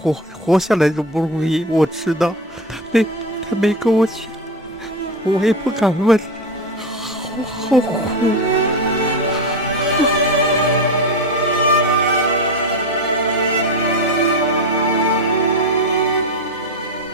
活活下来都不容易，我知道。他没他没跟我讲，我也不敢问，好好苦。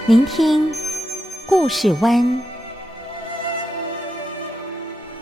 聆听故事湾，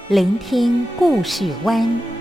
聆听故事湾。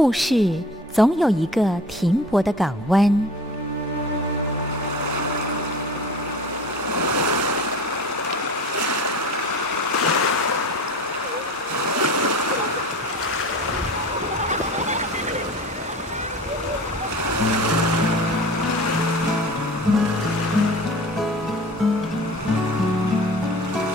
故事总有一个停泊的港湾。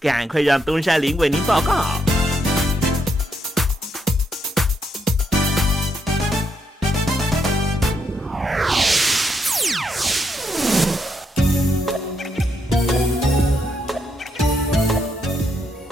赶快让东山林为您报告。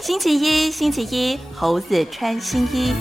星期一，星期一，猴子穿新衣。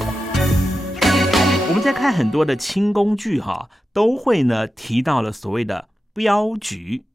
我们在看很多的清宫剧哈，都会呢提到了所谓的镖局。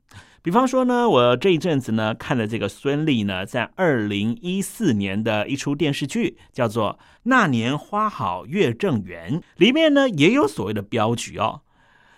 比方说呢，我这一阵子呢看了这个孙俪呢在二零一四年的一出电视剧，叫做《那年花好月正圆》，里面呢也有所谓的镖局哦。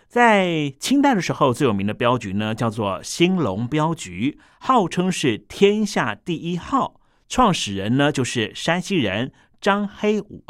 在清代的时候，最有名的镖局呢叫做兴隆镖局，号称是天下第一号。创始人呢就是山西人张黑武。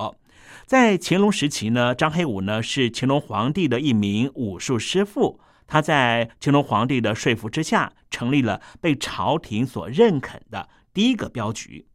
在乾隆时期呢，张黑武呢是乾隆皇帝的一名武术师傅。他在乾隆皇帝的说服之下，成立了被朝廷所认可的第一个镖局。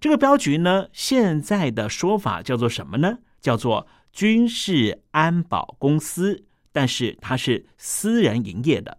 这个镖局呢，现在的说法叫做什么呢？叫做军事安保公司，但是它是私人营业的。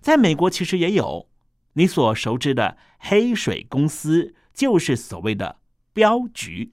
在美国其实也有，你所熟知的黑水公司，就是所谓的镖局。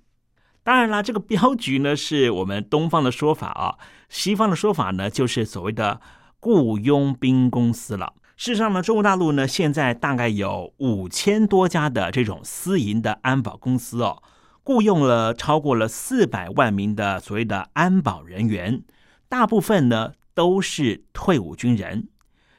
当然啦，这个镖局呢，是我们东方的说法啊，西方的说法呢，就是所谓的。雇佣兵公司了。事实上呢，中国大陆呢现在大概有五千多家的这种私营的安保公司哦，雇佣了超过了四百万名的所谓的安保人员，大部分呢都是退伍军人。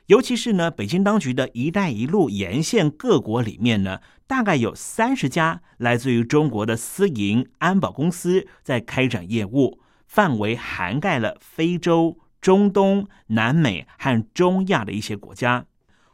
尤其是呢，北京当局的一带一路沿线各国里面呢，大概有三十家来自于中国的私营安保公司在开展业务，范围涵盖了非洲。中东、南美和中亚的一些国家，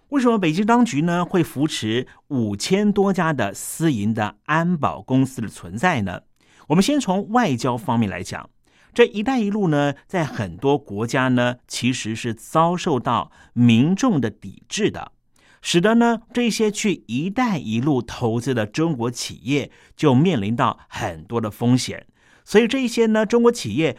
为什么北京当局呢会扶持五千多家的私营的安保公司的存在呢？我们先从外交方面来讲，这一带一路呢，在很多国家呢，其实是遭受到民众的抵制的，使得呢这些去一带一路投资的中国企业就面临到很多的风险。所以这一些呢，中国企业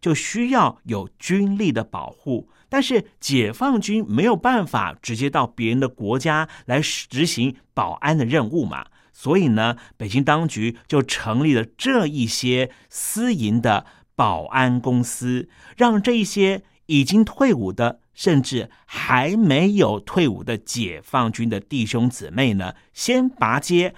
就需要有军力的保护，但是解放军没有办法直接到别人的国家来执行保安的任务嘛。所以呢，北京当局就成立了这一些私营的保安公司，让这一些已经退伍的，甚至还没有退伍的解放军的弟兄姊妹呢，先拔街，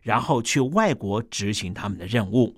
然后去外国执行他们的任务。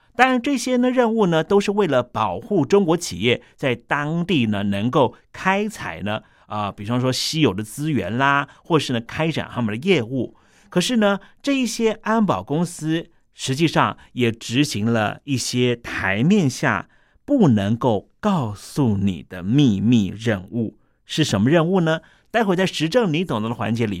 当然，这些呢任务呢，都是为了保护中国企业在当地呢能够开采呢啊，比方说稀有的资源啦，或是呢开展他们的业务。可是呢，这一些安保公司实际上也执行了一些台面下不能够告诉你的秘密任务。是什么任务呢？待会在实证你懂得的环节里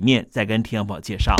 面再跟天宝介绍。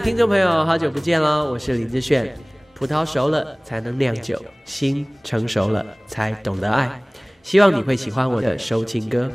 听众朋友，好久不见喽，我是林志炫。葡萄熟了才能酿酒，心成熟了才懂得爱。希望你会喜欢我的收听歌，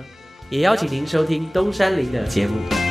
也邀请您收听东山林的节目。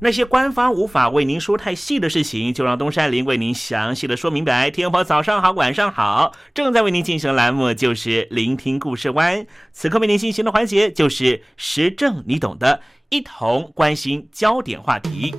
那些官方无法为您说太细的事情，就让东山林为您详细的说明白。天婆早上好，晚上好，正在为您进行的栏目就是聆听故事湾。此刻为您进行的环节就是时政，你懂的，一同关心焦点话题。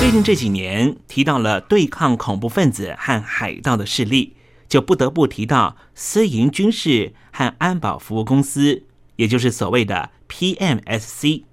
最近这几年提到了对抗恐怖分子和海盗的势力，就不得不提到私营军事和安保服务公司，也就是所谓的 PMSC。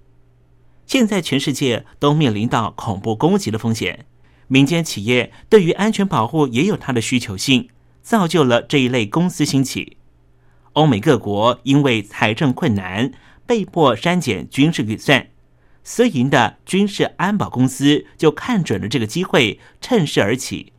现在全世界都面临到恐怖攻击的风险，民间企业对于安全保护也有它的需求性，造就了这一类公司兴起。欧美各国因为财政困难，被迫删减军事预算。私营的军事安保公司就看准了这个机会，趁势而起。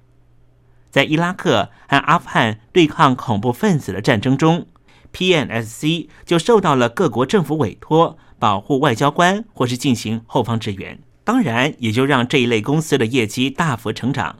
在伊拉克和阿富汗对抗恐怖分子的战争中，PNSC 就受到了各国政府委托，保护外交官或是进行后方支援。当然，也就让这一类公司的业绩大幅成长。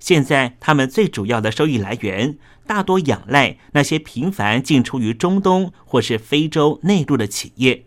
现在，他们最主要的收益来源大多仰赖那些频繁进出于中东或是非洲内陆的企业。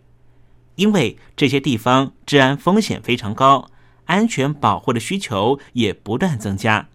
因为这些地方治安风险非常高，安全保护的需求也不断增加。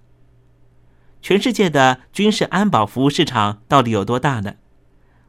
全世界的军事安保服务市场到底有多大呢？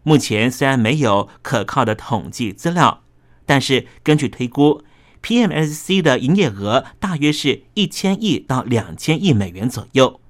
目前虽然没有可靠的统计资料，但是根据推估，PMSC 的营业额大约是一千亿到两千亿美元左右，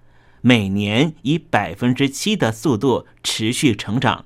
每年以百分之七的速度持续成长。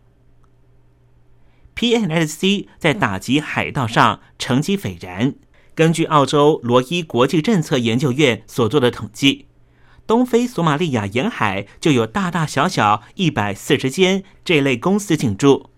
PNSC 在打击海盗上成绩斐然。根据澳洲罗伊国际政策研究院所做的统计，东非索马利亚沿海就有大大小小一百四十间这类公司进驻。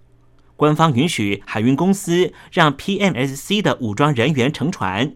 官方允许海运公司让 PMSC 的武装人员乘船，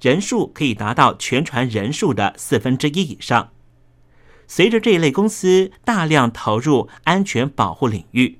人数可以达到全船人数的四分之一以上。随着这一类公司大量投入安全保护领域。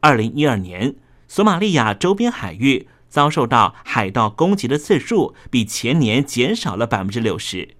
二零一二年，索马利亚周边海域遭受到海盗攻击的次数比前年减少了百分之六十。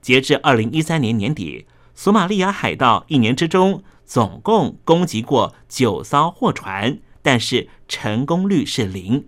截至二零一三年年底，索马利亚海盗一年之中总共攻击过九艘货船，但是成功率是零，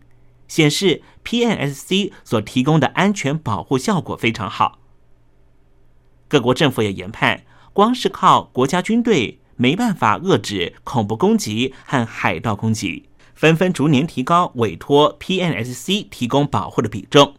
显示 PNSC 所提供的安全保护效果非常好。各国政府也研判，光是靠国家军队。没办法遏制恐怖攻击和海盗攻击，纷纷逐年提高委托 PNSC 提供保护的比重。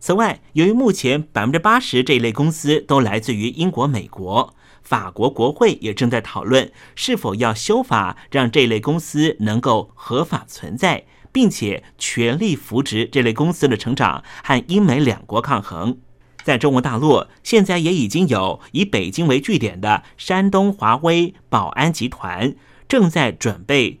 此外，由于目前百分之八十这一类公司都来自于英国、美国，法国国会也正在讨论是否要修法，让这类公司能够合法存在，并且全力扶植这类公司的成长和英美两国抗衡。在中国大陆，现在也已经有以北京为据点的山东华威保安集团正在准备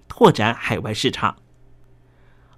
拓展海外市场。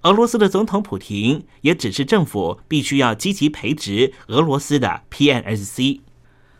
俄罗斯的总统普京也指示政府必须要积极培植俄罗斯的 PNSC。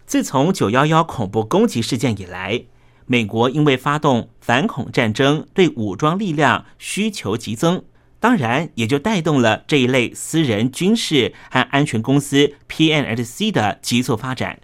自从九幺幺恐怖攻击事件以来，美国因为发动反恐战争，对武装力量需求急增。当然，也就带动了这一类私人军事和安全公司 PNSC 的急速发展。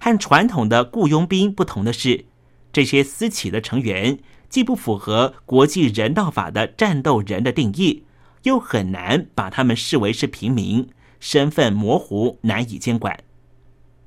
和传统的雇佣兵不同的是，这些私企的成员既不符合国际人道法的战斗人的定义，又很难把他们视为是平民，身份模糊，难以监管。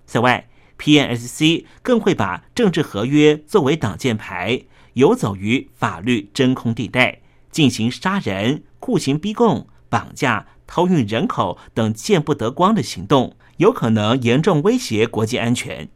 此外，PNSC 更会把政治合约作为挡箭牌，游走于法律真空地带。进行杀人、酷刑逼供、绑架、偷运人口等见不得光的行动，有可能严重威胁国际安全。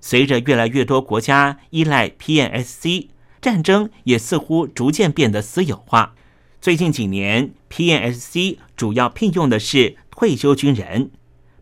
随着越来越多国家依赖 PNSC，战争也似乎逐渐变得私有化。最近几年，PNSC 主要聘用的是退休军人，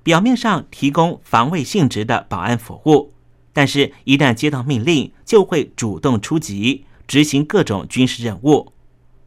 表面上提供防卫性质的保安服务，但是一旦接到命令，就会主动出击，执行各种军事任务。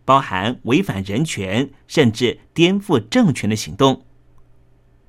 包含违反人权甚至颠覆政权的行动，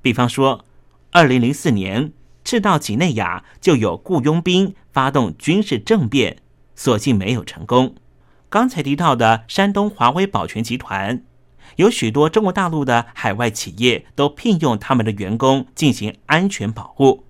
比方说，二零零四年赤道几内亚就有雇佣兵发动军事政变，所幸没有成功。刚才提到的山东华威保全集团，有许多中国大陆的海外企业都聘用他们的员工进行安全保护。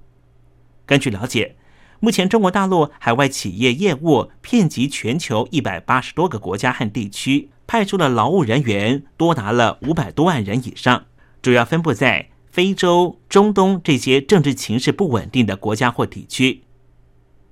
根据了解。目前，中国大陆海外企业业务遍及全球一百八十多个国家和地区，派出的劳务人员多达了五百多万人以上，主要分布在非洲、中东这些政治情势不稳定的国家或地区。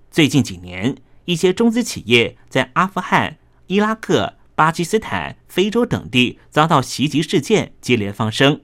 最近几年，一些中资企业在阿富汗、伊拉克、巴基斯坦、非洲等地遭到袭击事件接连发生，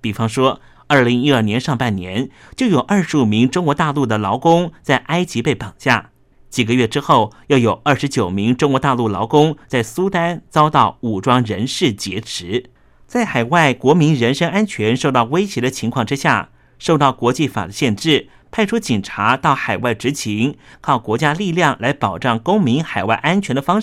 比方说。二零一二年上半年，就有二十五名中国大陆的劳工在埃及被绑架；几个月之后，又有二十九名中国大陆劳工在苏丹遭到武装人士劫持。在海外国民人身安全受到威胁的情况之下，受到国际法的限制，派出警察到海外执勤，靠国家力量来保障公民海外安全的方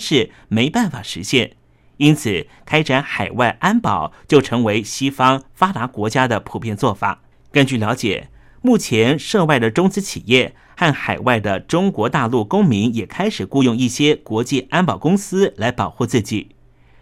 式，没办法实现。因此，开展海外安保就成为西方发达国家的普遍做法。根据了解，目前涉外的中资企业和海外的中国大陆公民也开始雇佣一些国际安保公司来保护自己。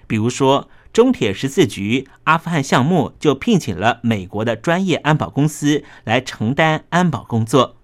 比如说，中铁十四局阿富汗项目就聘请了美国的专业安保公司来承担安保工作。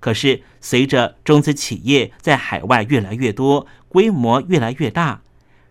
可是，随着中资企业在海外越来越多，规模越来越大。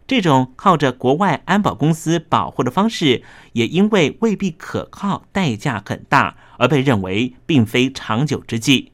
这种靠着国外安保公司保护的方式，也因为未必可靠、代价很大，而被认为并非长久之计，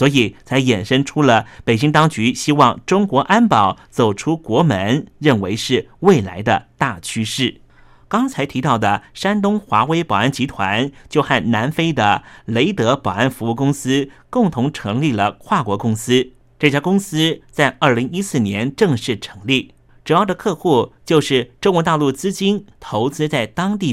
所以才衍生出了北京当局希望中国安保走出国门，认为是未来的大趋势。刚才提到的山东华威保安集团，就和南非的雷德保安服务公司共同成立了跨国公司。这家公司在二零一四年正式成立。主要的客户就是中国大陆资金投资在当地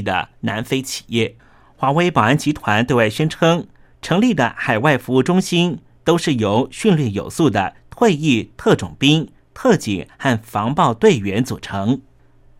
的南非企业。华为保安集团对外宣称，成立的海外服务中心都是由训练有素的退役特种兵、特警和防暴队员组成。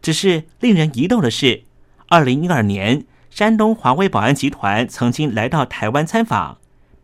只是令人疑窦的是，二零一二年，山东华威保安集团曾经来到台湾参访。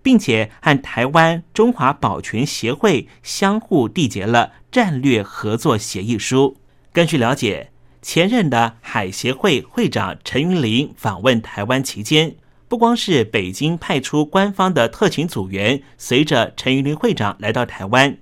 并且和台湾中华保全协会相互缔结了战略合作协议书。根据了解，前任的海协会会长陈云林访问台湾期间，不光是北京派出官方的特勤组员随着陈云林会长来到台湾，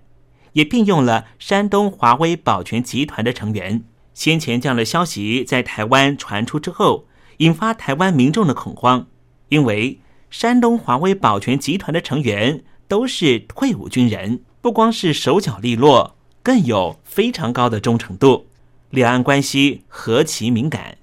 也聘用了山东华威保全集团的成员。先前这样的消息在台湾传出之后，引发台湾民众的恐慌，因为。山东华威保全集团的成员都是退伍军人，不光是手脚利落，更有非常高的忠诚度。两岸关系何其敏感，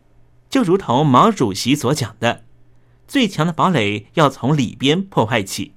就如同毛主席所讲的：“最强的堡垒要从里边破坏起。”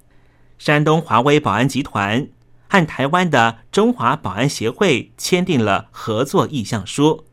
山东华威保安集团和台湾的中华保安协会签订了合作意向书，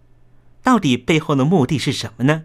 到底背后的目的是什么呢？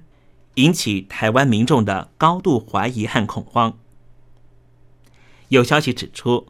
引起台湾民众的高度怀疑和恐慌。有消息指出，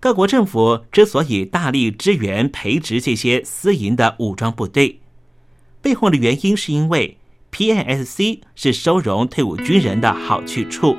各国政府之所以大力支援培植这些私营的武装部队，背后的原因是因为 PNSC 是收容退伍军人的好去处，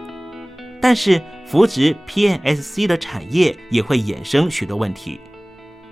但是扶植 PNSC 的产业也会衍生许多问题，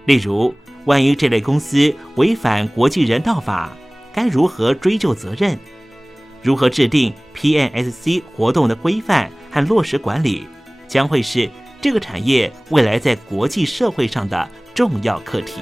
例如，万一这类公司违反国际人道法，该如何追究责任？如何制定 PNSC 活动的规范和落实管理，将会是这个产业未来在国际社会上的重要课题。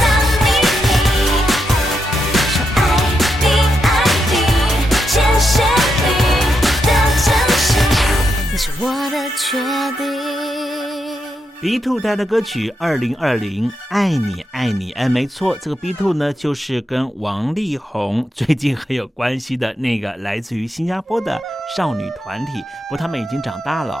带的歌曲《二零二零爱你爱你》，哎，没错，这个 B Two 呢，就是跟王力宏 最近很有关系的那个来自于新加坡的少女团体，不过他们已经长大了。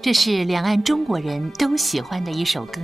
这是两岸中国人都喜欢的一首歌。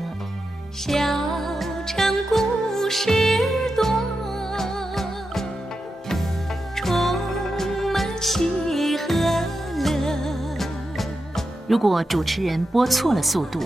小城故事如果主持人播错了速度，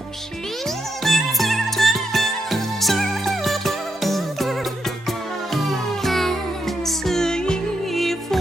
看似一幅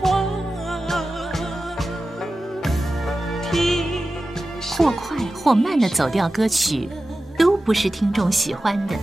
画，听或快或慢的走调歌曲，都不是听众喜欢的。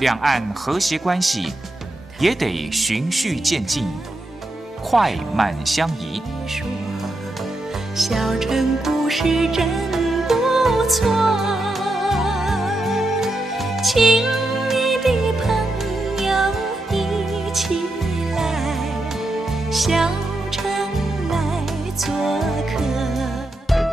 两岸和谐关系也得循序渐进，快慢相宜。小城故事真不错，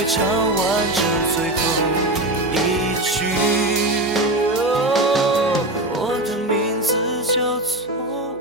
会唱完这最后一句。哦我的名字叫做。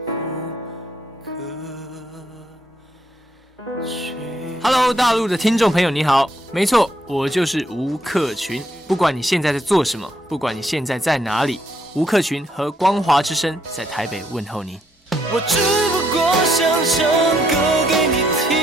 Hello，大陆的听众朋友，你好，没错，我就是吴克群。不管你现在在做什么，不管你现在在哪里，吴克群和光华之声在台北问候你。我只不过想唱歌给你听，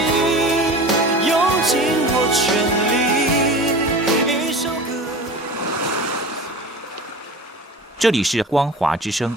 用尽我全这里是光华之声。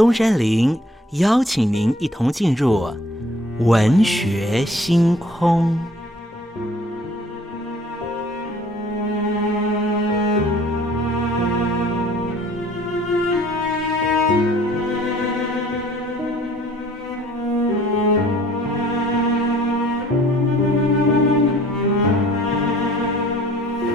东山林邀请您一同进入文学星空。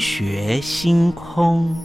学星空。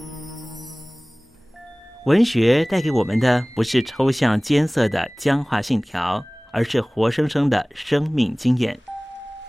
文学带给我们的不是抽象艰涩的僵化信条，而是活生生的生命经验。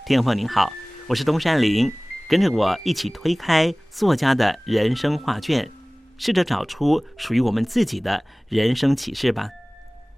听众朋友您好，我是东山林，跟着我一起推开作家的人生画卷，试着找出属于我们自己的人生启示吧。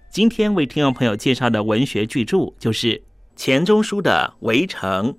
今天为听众朋友介绍的文学巨著就是钱钟书的《围城》。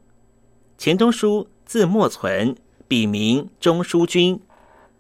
钱钟书字墨存，笔名钟书君，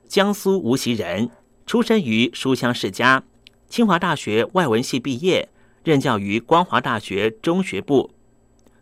江苏无锡人。出生于书香世家，清华大学外文系毕业，任教于光华大学中学部。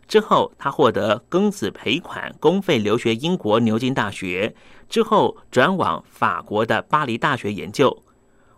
之后，他获得庚子赔款，公费留学英国牛津大学，之后转往法国的巴黎大学研究。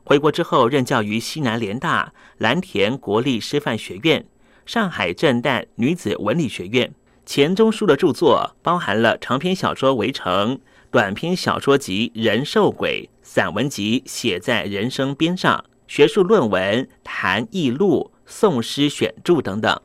回国之后，任教于西南联大、蓝田国立师范学院、上海震旦女子文理学院。钱钟书的著作包含了长篇小说《围城》。短篇小说集《人兽鬼》，散文集《写在人生边上》，学术论文《谈艺录》，宋诗选注等等。《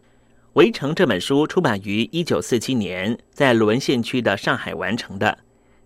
围城》这本书出版于一九四七年，在沦陷区的上海完成的。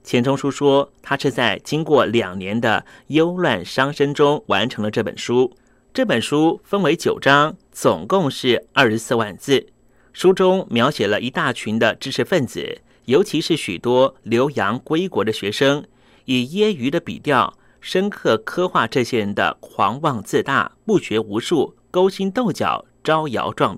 钱钟书说，他是在经过两年的忧乱伤身中完成了这本书。这本书分为九章，总共是二十四万字。书中描写了一大群的知识分子。尤其是许多留洋归国的学生，以揶揄的笔调，深刻刻画这些人的狂妄自大、不学无术、勾心斗角、招摇撞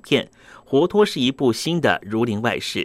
骗，活脱是一部新的《儒林外史》。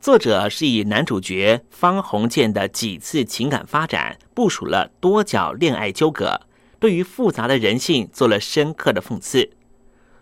作者是以男主角方鸿渐的几次情感发展，部署了多角恋爱纠葛，对于复杂的人性做了深刻的讽刺。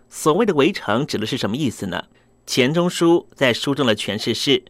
所谓的围城指的是什么意思呢？钱钟书在书中的诠释是。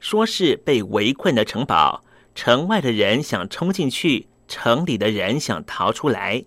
说是被围困的城堡，城外的人想冲进去，城里的人想逃出来。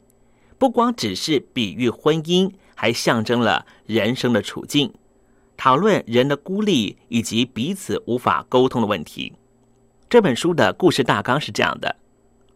不光只是比喻婚姻，还象征了人生的处境，讨论人的孤立以及彼此无法沟通的问题。这本书的故事大纲是这样的：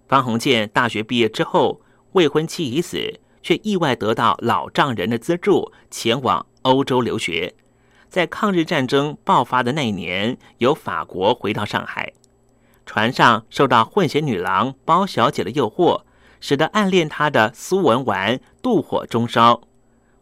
方鸿渐大学毕业之后，未婚妻已死，却意外得到老丈人的资助，前往欧洲留学。在抗日战争爆发的那一年，由法国回到上海，船上受到混血女郎包小姐的诱惑，使得暗恋她的苏文纨妒火中烧。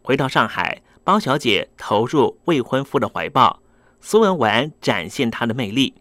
回到上海，包小姐投入未婚夫的怀抱，苏文纨展现她的魅力。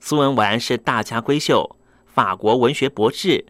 苏文纨是大家闺秀，法国文学博士，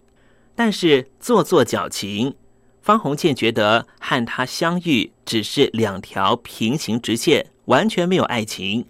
但是做作矫情。方鸿渐觉得和她相遇只是两条平行直线。完全没有爱情。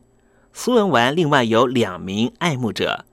苏文纨另外有两名爱慕者，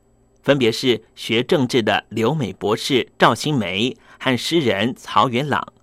分别是学政治的留美博士赵新梅和诗人曹元朗。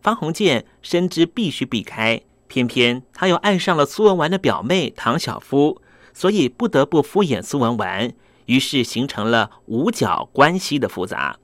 方鸿渐深知必须避开，偏偏他又爱上了苏文纨的表妹唐晓夫，所以不得不敷衍苏文纨，于是形成了五角关系的复杂。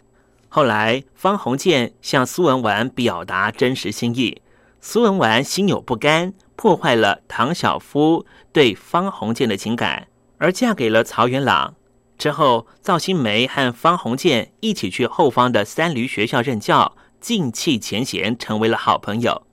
后来，方鸿渐向苏文纨表达真实心意，苏文纨心有不甘。破坏了唐晓夫对方鸿渐的情感，而嫁给了曹元朗。之后，赵新梅和方鸿渐一起去后方的三驴学校任教，尽弃前嫌，成为了好朋友。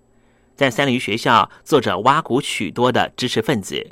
在三驴学校，作者挖苦许多的知识分子。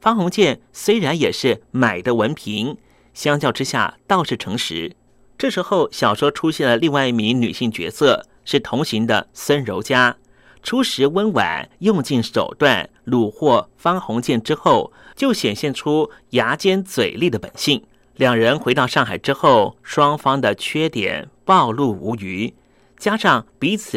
方鸿渐虽然也是买的文凭，相较之下倒是诚实。这时候，小说出现了另外一名女性角色，是同行的孙柔嘉。初时温婉，用尽手段虏获方鸿渐之后，就显现出牙尖嘴利的本性。两人回到上海之后，双方的缺点暴露无余，加上彼此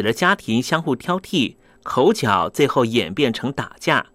的家庭相互挑剔，口角最后演变成打架。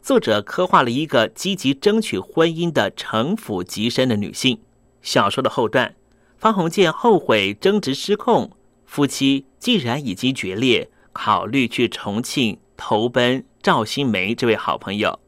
作者刻画了一个积极争取婚姻的城府极深的女性。小说的后段，方鸿渐后悔争执失控，夫妻既然已经决裂。考虑去重庆投奔赵新梅这位好朋友。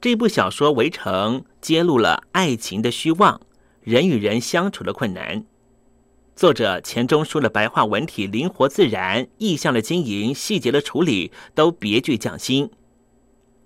这部小说《围城》揭露了爱情的虚妄，人与人相处的困难。作者钱钟书的白话文体灵活自然，意象的经营、细节的处理都别具匠心。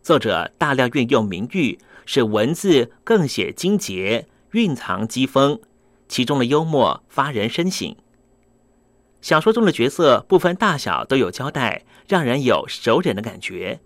作者大量运用名喻，使文字更显精洁，蕴藏机锋，其中的幽默发人深省。小说中的角色不分大小都有交代，让人有熟人的感觉。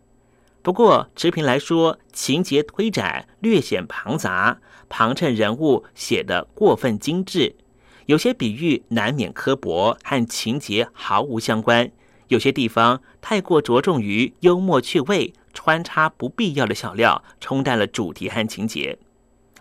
不过持平来说，情节推展略显庞杂，旁衬人物写得过分精致，有些比喻难免刻薄，和情节毫无相关。有些地方太过着重于幽默趣味，穿插不必要的小料，冲淡了主题和情节。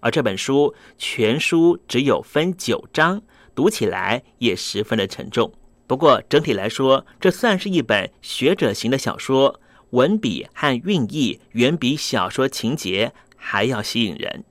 而这本书全书只有分九章，读起来也十分的沉重。不过整体来说，这算是一本学者型的小说，文笔和韵意远比小说情节还要吸引人。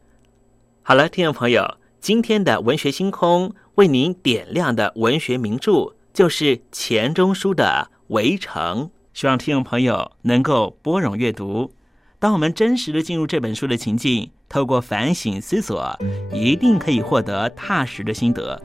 好了，听众朋友，今天的文学星空为您点亮的文学名著就是钱钟书的。围城，希望听众朋友能够拨冗阅读。当我们真实的进入这本书的情境，透过反省思索，一定可以获得踏实的心得。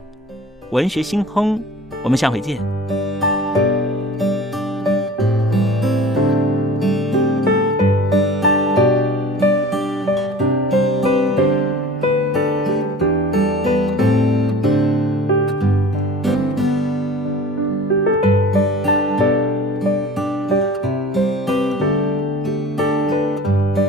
文学星空，我们下回见。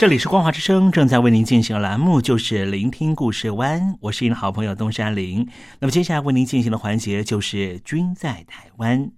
这里是光华之声，正在为您进行的栏目就是聆听故事湾，我是您的好朋友东山林。那么接下来为您进行的环节就是“君在台湾”。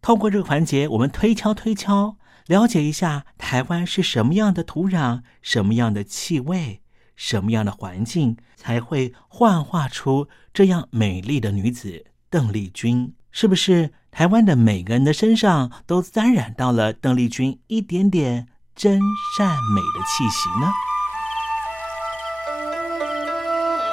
通过这个环节，我们推敲推敲，了解一下台湾是什么样的土壤、什么样的气味、什么样的环境，才会幻化出这样美丽的女子邓丽君？是不是台湾的每个人的身上都沾染到了邓丽君一点点？真善美的气息呢？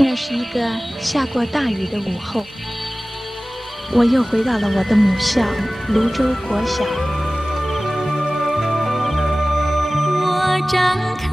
那是一个下过大雨的午后，我又回到了我的母校泸州国小。我张开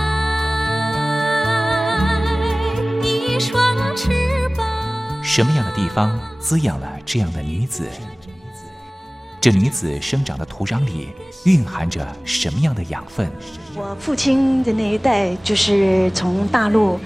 一双翅膀。什么样的地方滋养了这样的女子？这女子生长的土壤里蕴含着什么样的养分？我父亲的那一代就是从大陆，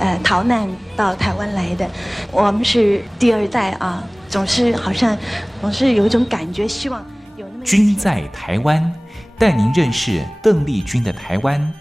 呃，逃难到台湾来的。我们是第二代啊，总是好像总是有一种感觉，希望有那么。君在台湾，带您认识邓丽君的台湾。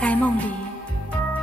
在梦里，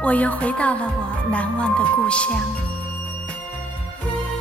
我又回到了我难忘的故乡，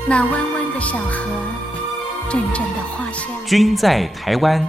那弯弯的小河。阵阵的花香。君在台湾，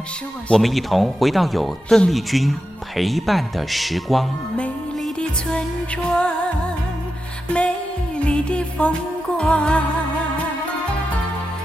我们一同回到有邓丽君陪伴的时光。美丽的村庄，美丽的风光，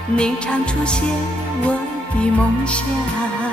你常出现我的梦乡。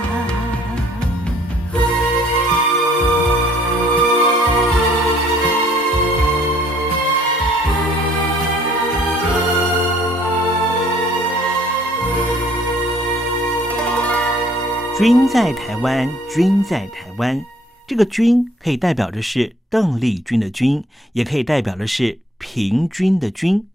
君在台湾，君在台湾。这个“君”可以代表的是邓丽君的“君”，也可以代表的是平均的“均”。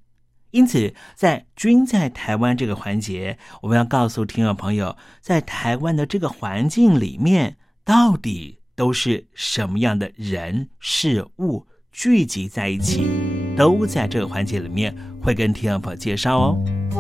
因此，在“君在台湾”这个环节，我们要告诉听众朋友，在台湾的这个环境里面，到底都是什么样的人事物聚集在一起，都在这个环节里面会跟听众朋友介绍哦。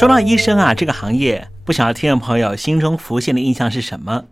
说到医生啊，这个行业，不晓得听众朋友心中浮现的印象是什么？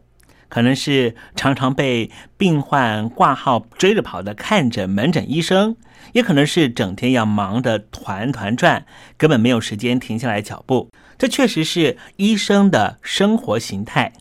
可能是常常被病患挂号追着跑的看诊门诊医生，也可能是整天要忙得团团转，根本没有时间停下来脚步。这确实是医生的生活形态。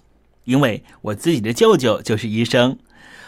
因为我自己的舅舅就是医生，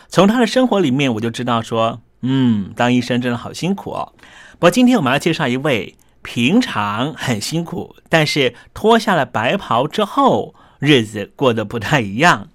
从他的生活里面我就知道说，嗯，当医生真的好辛苦哦。不过今天我们要介绍一位。平常很辛苦，但是脱下了白袍之后，日子过得不太一样。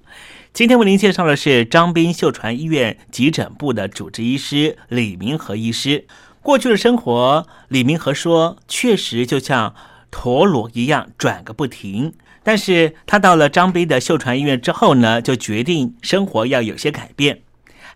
今天为您介绍的是张斌秀传医院急诊部的主治医师李明和医师。过去的生活，李明和说，确实就像陀螺一样转个不停。但是他到了张斌的秀传医院之后呢，就决定生活要有些改变，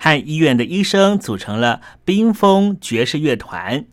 和医院的医生组成了冰封爵士乐团。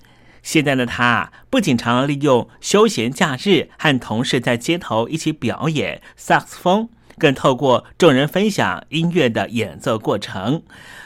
现在的他不仅常利用休闲假日和同事在街头一起表演萨克斯风，更透过众人分享音乐的演奏过程，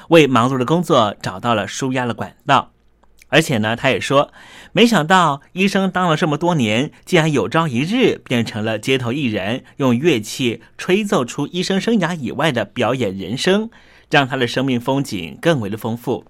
为忙碌的工作找到了舒压的管道。而且呢，他也说，没想到医生当了这么多年，竟然有朝一日变成了街头艺人，用乐器吹奏出医生生涯以外的表演人生，让他的生命风景更为的丰富。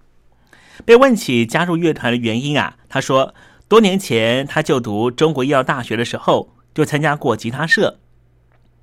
被问起加入乐团的原因啊，他说，多年前他就读中国医药大学的时候，就参加过吉他社。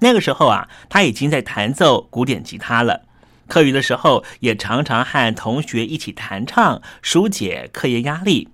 那个时候啊，他已经在弹奏古典吉他了。课余的时候，也常常和同学一起弹唱，疏解课业压力。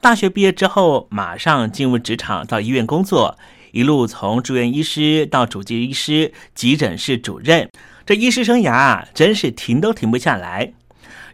大学毕业之后，马上进入职场，到医院工作，一路从住院医师到主治医师、急诊室主任，这医师生涯啊，真是停都停不下来。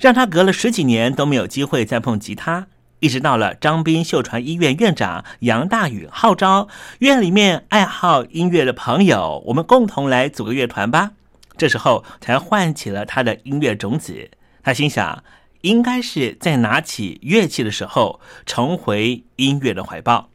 让他隔了十几年都没有机会再碰吉他，一直到了张斌秀传医院院长杨大宇号召院里面爱好音乐的朋友，我们共同来组个乐团吧。这时候才唤起了他的音乐种子。他心想，应该是在拿起乐器的时候重回音乐的怀抱。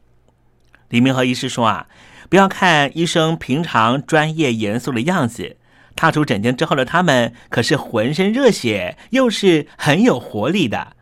李明和医师说啊，不要看医生平常专业严肃的样子。踏出诊间之后的他们，可是浑身热血，又是很有活力的，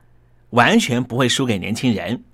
完全不会输给年轻人。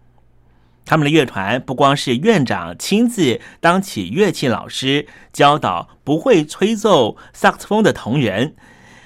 他们的乐团不光是院长亲自当起乐器老师，教导不会吹奏萨克斯风的同仁，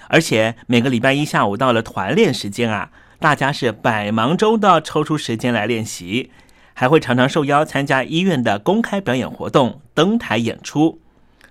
而且每个礼拜一下午到了团练时间啊，大家是百忙中都要抽出时间来练习，还会常常受邀参加医院的公开表演活动，登台演出。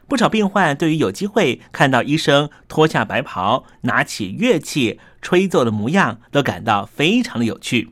不少病患对于有机会看到医生脱下白袍、拿起乐器吹奏的模样，都感到非常的有趣。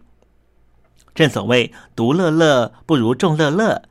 正所谓“独乐乐不如众乐乐”。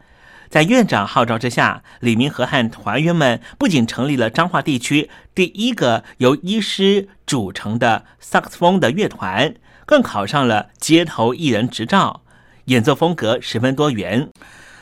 在院长号召之下，李明和和团员们不仅成立了彰化地区第一个由医师组成的萨克斯风的乐团，更考上了街头艺人执照，演奏风格十分多元。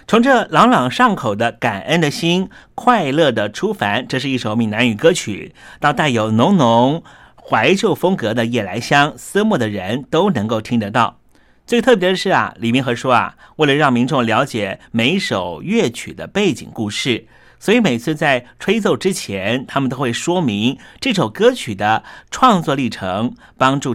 从这朗朗上口的感恩的心，快乐的出凡，这是一首闽南语歌曲，到带有浓浓怀旧风格的夜来香，思慕的人都能够听得到。最特别的是啊，李明和说啊，为了让民众了解每首乐曲的背景故事，所以每次在吹奏之前，他们都会说明这首歌曲的创作历程，帮助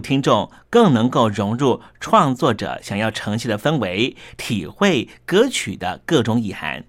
听众更能够融入创作者想要呈现的氛围，体会歌曲的各种意涵。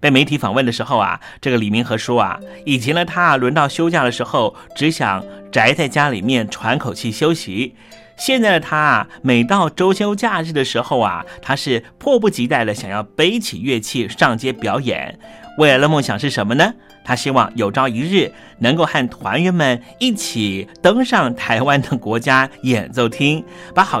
被媒体访问的时候啊，这个李明和说啊，以前的他轮到休假的时候，只想宅在家里面喘口气休息。现在的他啊，每到周休假日的时候啊，他是迫不及待的想要背起乐器上街表演。未来的梦想是什么呢？他希望有朝一日能够和团员们一起登上台湾的国家演奏厅，把好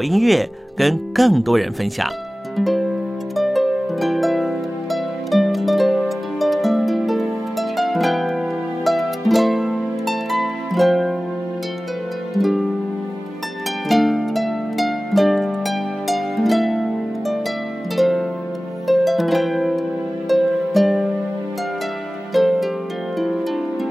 音乐跟更多人分享。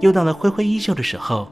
又到了挥挥衣袖的时候，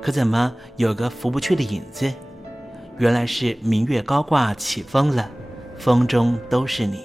可怎么有个拂不去的影子？原来是明月高挂起风了，风中都是你。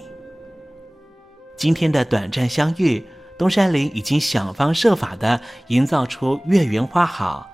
今天的短暂相遇，东山林已经想方设法的营造出月圆花好。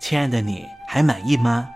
亲爱的你还满意吗？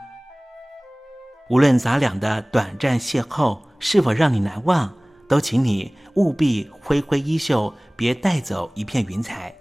无论咱俩的短暂邂逅是否让你难忘，都请你务必挥挥衣袖，别带走一片云彩。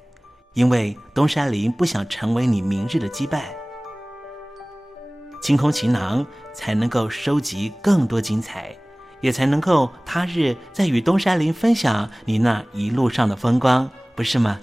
因为东山林不想成为你明日的羁绊，清空行囊，才能够收集更多精彩，也才能够他日再与东山林分享你那一路上的风光，不是吗？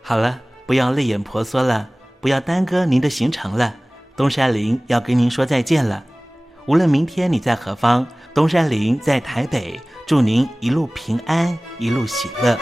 好了，不要泪眼婆娑了，不要耽搁您的行程了，东山林要跟您说再见了。无论明天你在何方，东山林在台北，祝您一路平安，一路喜乐。